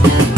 Thank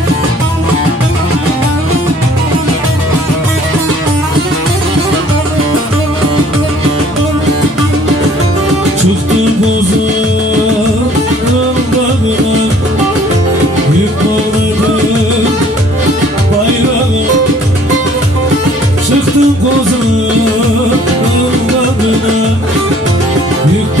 You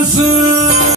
Nasıl